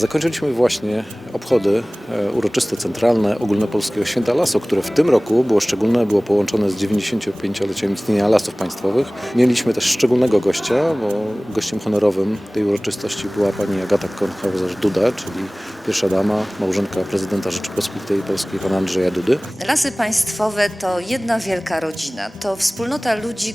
Zakończyliśmy właśnie obchody e, uroczyste, centralne Ogólnopolskiego Święta Lasu, które w tym roku było szczególne, było połączone z 95-leciem istnienia Lasów Państwowych. Mieliśmy też szczególnego gościa, bo gościem honorowym tej uroczystości była pani Agata Konchauser-Duda, czyli pierwsza dama, małżonka prezydenta Rzeczypospolitej Polskiej, pana Andrzeja Dudy. Lasy Państwowe to jedna wielka rodzina. To wspólnota ludzi,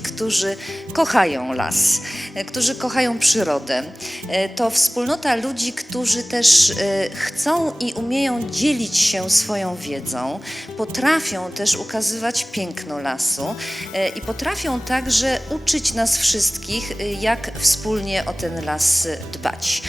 którzy kochają las, e, którzy kochają przyrodę. E, To wspólnota ludzi, którzy też e, chcą i umieją dzielić się swoją wiedzą, potrafią też ukazywać piękno lasu e, i potrafią także uczyć nas wszystkich, e, jak wspólnie o ten las dbać.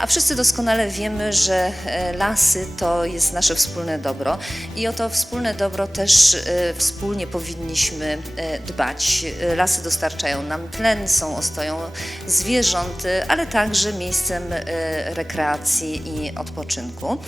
A wszyscy doskonale wiemy, że lasy to jest nasze wspólne dobro i o to wspólne dobro też wspólnie powinniśmy dbać. Lasy dostarczają nam tlen, są ostoją zwierząt, ale także miejscem e, rekreacji i odpoczynku.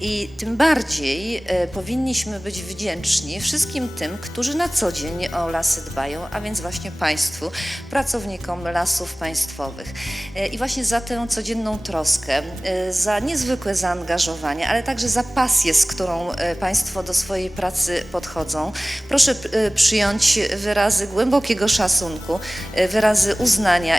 I tym bardziej e, powinniśmy być wdzięczni wszystkim tym, którzy na co dzień o lasy dbają, a więc właśnie Państwu, pracownikom lasów państwowych. E, I właśnie za tę codzienną troskę, e, za niezwykłe zaangażowanie, ale także za pasję, z którą Państwo do swojej pracy podchodzą, proszę przyjąć wyrazy głębokiego szacunku, wyrazy uznania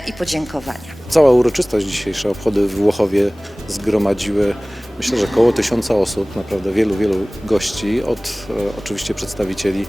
i podziękowania. Cała uroczystość dzisiejsze obchody w Włochowie zgromadziły myślę, że około tysiąca osób, naprawdę wielu, wielu gości, od e, oczywiście przedstawicieli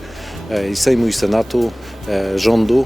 e, i Sejmu i Senatu, e, rządu,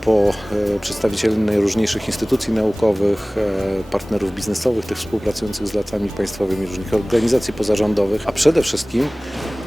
po e, przedstawicieli najróżniejszych instytucji naukowych, e, partnerów biznesowych, tych współpracujących z lasami państwowymi, różnych organizacji pozarządowych, a przede wszystkim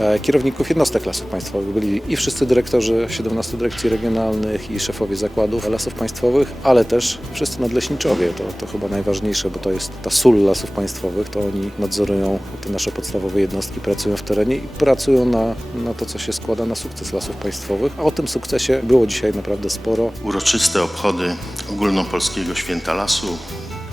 e, kierowników jednostek lasów państwowych. Byli i wszyscy dyrektorzy 17 dyrekcji regionalnych i szefowie zakładów lasów państwowych, ale też wszyscy nadleśniczowie. To, to chyba najważniejsze, bo to jest ta sól lasów państwowych. To oni nadzorują te nasze podstawowe jednostki, pracują w terenie i pracują na, na to, co się składa na sukces lasów państwowych. A o tym sukcesie było dzisiaj naprawdę sporo. Uroczyste obchody Ogólnopolskiego Święta Lasu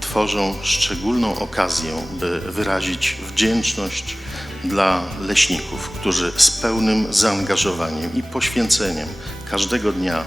tworzą szczególną okazję, by wyrazić wdzięczność dla leśników, którzy z pełnym zaangażowaniem i poświęceniem każdego dnia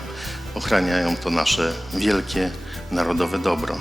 ochraniają to nasze wielkie narodowe dobro.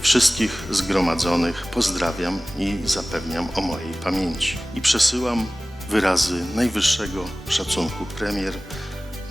Wszystkich zgromadzonych pozdrawiam i zapewniam o mojej pamięci. I przesyłam wyrazy najwyższego szacunku premier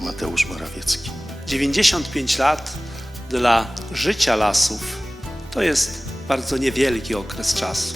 Mateusz Morawiecki. 95 lat dla życia lasów to jest bardzo niewielki okres czasu.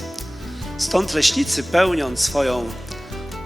Stąd leśnicy, pełniąc swoją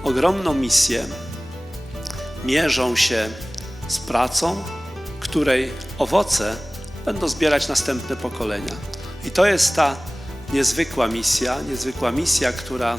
ogromną misję, mierzą się z pracą, której owoce będą zbierać następne pokolenia. I to jest ta niezwykła misja, niezwykła misja, która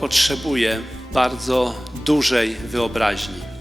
potrzebuje bardzo dużej wyobraźni.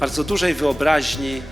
Bardzo dużej wyobraźni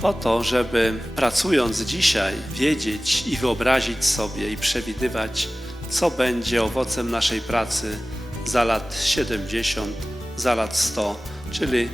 po to, żeby pracując dzisiaj wiedzieć i wyobrazić sobie i przewidywać, co będzie owocem naszej pracy za lat 70, za lat 100, czyli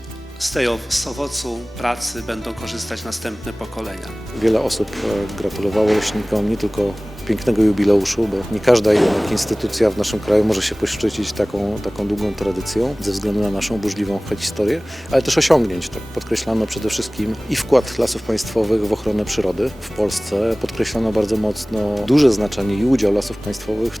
z tej z owocu pracy będą korzystać następne pokolenia. Wiele osób e, gratulowało leśnikom nie tylko pięknego jubileuszu, bo nie każda jednak instytucja w naszym kraju może się poszczycić taką, taką długą tradycją ze względu na naszą burzliwą historię, ale też osiągnięć. Tak podkreślano przede wszystkim i wkład lasów państwowych w ochronę przyrody w Polsce. Podkreślano bardzo mocno duże znaczenie i udział lasów państwowych w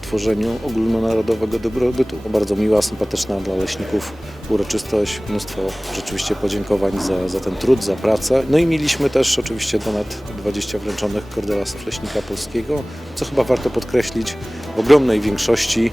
tworzeniu ogólnonarodowego dobrobytu. Bardzo miła, sympatyczna dla leśników uroczystość, mnóstwo rzeczywiście podziękowań za, za ten trud, za pracę. No i mieliśmy też oczywiście ponad 20 wręczonych kordelasów Leśnika Polskiego, co chyba warto podkreślić w ogromnej większości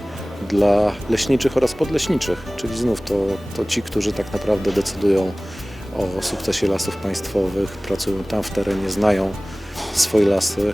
dla leśniczych oraz podleśniczych, czyli znów to, to ci, którzy tak naprawdę decydują o sukcesie lasów państwowych, pracują tam w terenie, znają swoje lasy,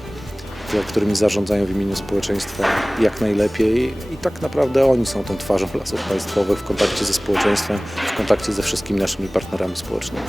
którymi zarządzają w imieniu społeczeństwa jak najlepiej i tak naprawdę oni są tą twarzą lasów państwowych w kontakcie ze społeczeństwem, w kontakcie ze wszystkimi naszymi partnerami społecznymi.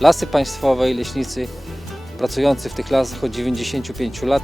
Lasy państwowe i leśnicy pracujący w tych lasach od 95 lat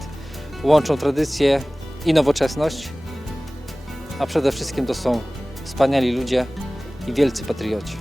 łączą tradycję i nowoczesność, a przede wszystkim to są wspaniali ludzie i wielcy patrioci.